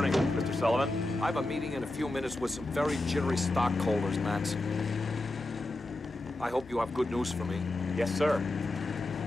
morning, Mr. Sullivan. I have a meeting in a few minutes with some very jittery stockholders, Manson. I hope you have good news for me. Yes, sir.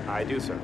I do, sir.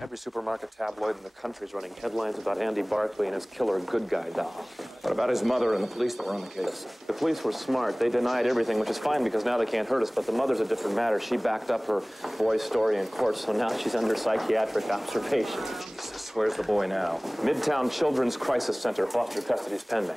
Every supermarket tabloid in the country is running headlines about Andy Barclay and his killer good guy doll. What about his mother and the police that were on the case? The police were smart. They denied everything, which is fine because now they can't hurt us. But the mother's a different matter. She backed up her boy's story in court, so now she's under psychiatric observation. Jesus, where's the boy now? Midtown Children's Crisis Center. Foster custody's pending.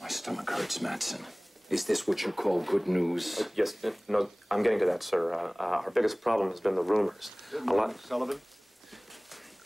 My stomach hurts, Matson. Is this what you call good news? Yes, uh, no, I'm getting to that, sir. Uh, uh, our biggest problem has been the rumors. A lot, Sullivan?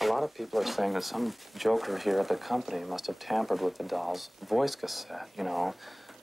a lot of people are saying that some joker here at the company must have tampered with the doll's voice cassette. You know,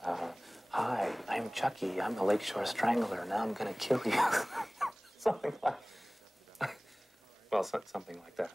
uh, hi, I'm Chucky. I'm the Lakeshore Strangler. Now I'm gonna kill you. something like. well, something like that.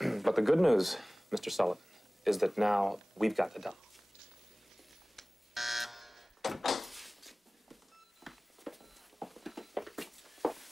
but the good news, Mr. Sullivan, is that now we've got the doll.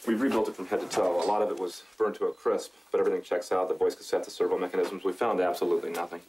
We've rebuilt it from head to toe. A lot of it was burned to a crisp, but everything checks out. The voice cassette, the servo mechanisms. We found absolutely nothing.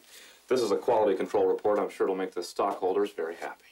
This is a quality control report. I'm sure it'll make the stockholders very happy.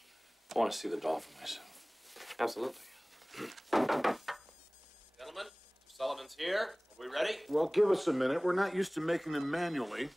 I want to see the doll for myself. Absolutely. Gentlemen, Sullivan's here. Are we ready? Well, give us a minute. We're not used to making them manually.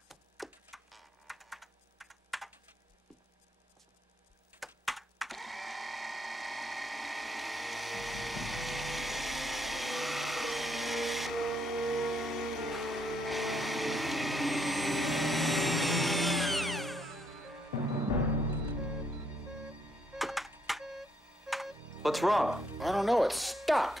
What's wrong? I don't know. It's stuck.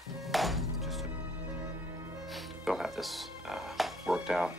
Just They'll have this uh, worked out.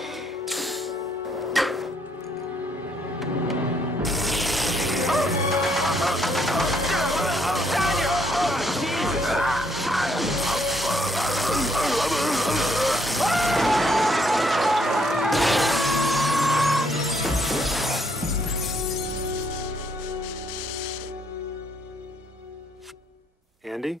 Andy,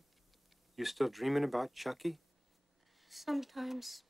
you still dreaming about Chucky? Sometimes.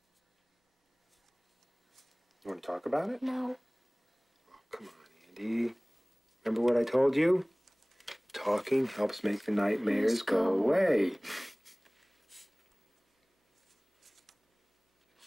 You want to talk about it? No. Oh, come on, Andy. Remember what I told you? Talking helps make the nightmares go go. away.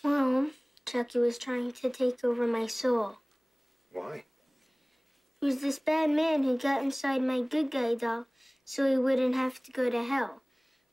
Well, Chucky was trying to take over my soul. Why? He was this bad man who got inside my good guy doll so he wouldn't have to go to hell.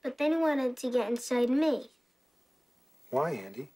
But then he wanted to get inside me. Why, Andy?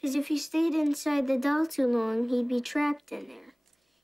Because if he stayed inside the doll too long, he'd be trapped in there.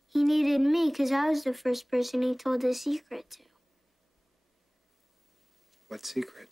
He needed me because I was the first person he told his secret to. What secret?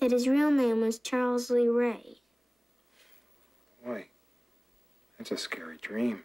That his real name was Charles Lee Ray. Why? That's a scary dream.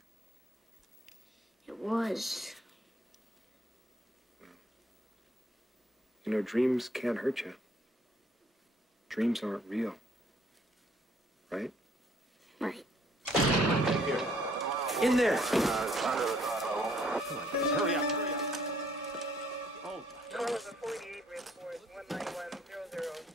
It was. You know, dreams can't hurt you. Dreams aren't real. Right? Right. In there! Hurry up, hurry up.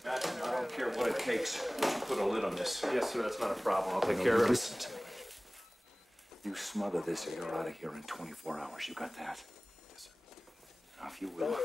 I don't care what it takes. Put a lid on this. Yes, sir. That's not a problem. I'll take care of it. Listen to me. You smother this or you're out of here in 24 hours. You got that? Yes, sir. Now, if you will,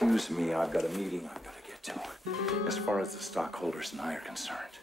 excuse me, I've got a meeting I've got to get to. As far as the stockholders and I are concerned,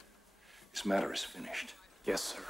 this matter is finished. Yes, sir.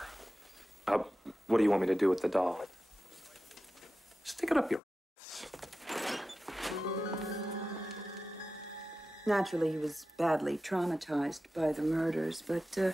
Uh, what do you want me to do with the doll? Stick it up your. Naturally, he was badly traumatized by the murders, but uh,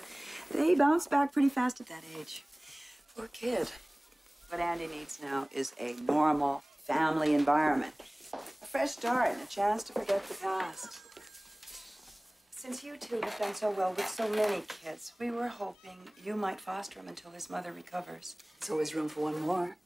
he bounced back pretty fast at that age. Poor kid. What Andy needs now is a normal family environment, a fresh start, and a chance to forget the past. Since you two have done so well with so many kids, we were hoping you might foster him until his mother recovers. There's always room for one more.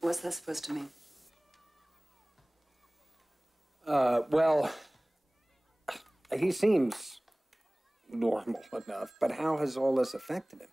What's that supposed to mean? Uh, well, he seems normal enough, but how has all this affected him?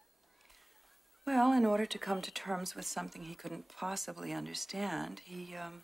Well, in order to come to terms with something he couldn't possibly understand, he um,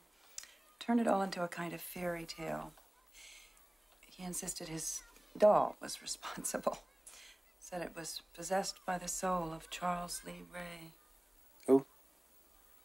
turned it all into a kind of fairy tale. He insisted his doll was responsible. Said it was possessed by the soul of Charles Lee Ray. Who?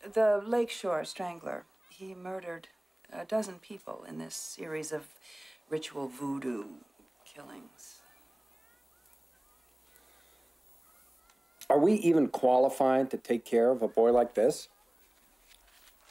The Lakeshore Strangler. He murdered a dozen people in this series of ritual voodoo killings. Are we even qualified to take care of a boy like this?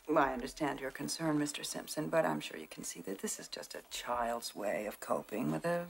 Well, I understand your concern, Mr. Simpson, but I'm sure you can see that this is just a child's way of coping with a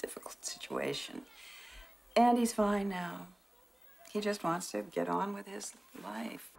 difficult situation. And he's fine now. He just wants to get on with his life.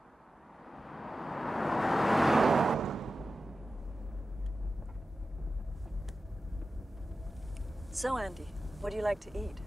So, Andy, what do you like to eat?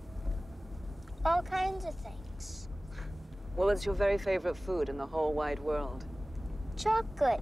All kinds of things. What was your very favorite food in the whole wide world? Chocolate.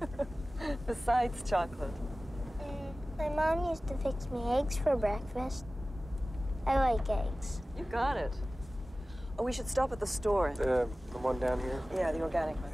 Besides chocolate. Mm, my mom used to fix me eggs for breakfast. I like eggs. You got it. Oh, we should stop at the store. Uh, the one down here? Yeah, the organic one.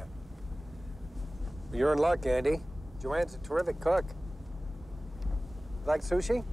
You're in luck, Andy. Joanne's a terrific cook. Like sushi?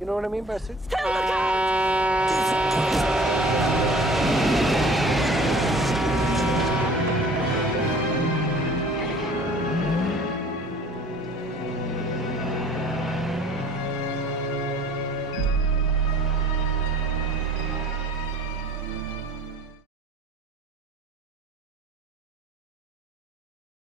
You know what I mean by sushi? Tell the cat!